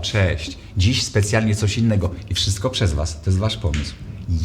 cześć. Dziś specjalnie coś innego i wszystko przez Was. To jest Wasz pomysł.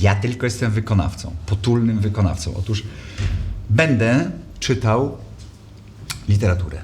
Ja tylko jestem wykonawcą, potulnym wykonawcą. Otóż będę czytał literaturę.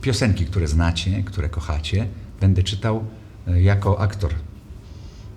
Piosenki, które znacie, które kochacie, będę czytał e, jako aktor,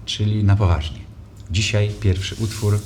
czyli na poważnie. Dzisiaj pierwszy utwór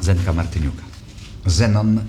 Zenka Martyniuka. Zenon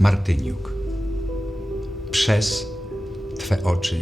Martyniuk. Przez Twe oczy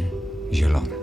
zielone.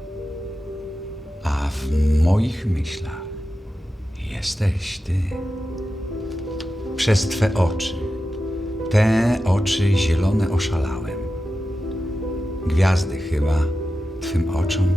w moich myślach jesteś Ty. Przez Twe oczy, te oczy zielone oszalałem. Gwiazdy chyba Twym oczom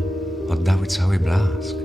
oddały cały blask,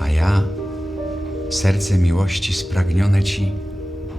a ja serce miłości spragnione Ci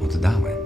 oddałem.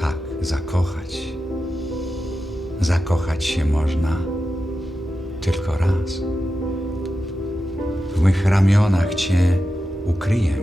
Tak, zakochać. Zakochać się można tylko raz. W mych ramionach Cię ukryję.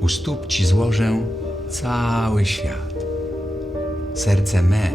U stóp Ci złożę cały świat. Serce me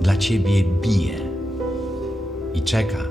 dla Ciebie bije i czeka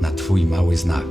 na Twój mały znak.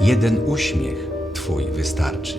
Jeden uśmiech Twój wystarczy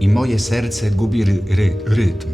i moje serce gubi ry, ry, rytm.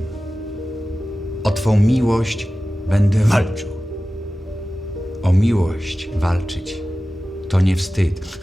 O Twą miłość będę walczył. O miłość walczyć to nie wstyd.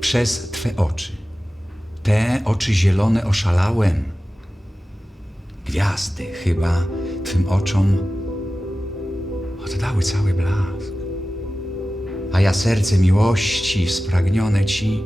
Przez Twe oczy, te oczy zielone oszalałem. Gwiazdy chyba Twym oczom oddały cały blask. A ja serce miłości spragnione Ci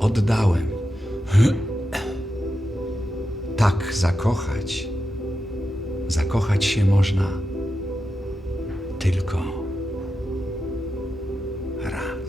oddałem. Tak zakochać, zakochać się można tylko raz.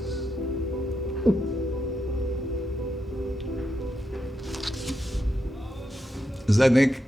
Zenek,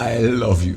I love you,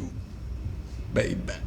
baby.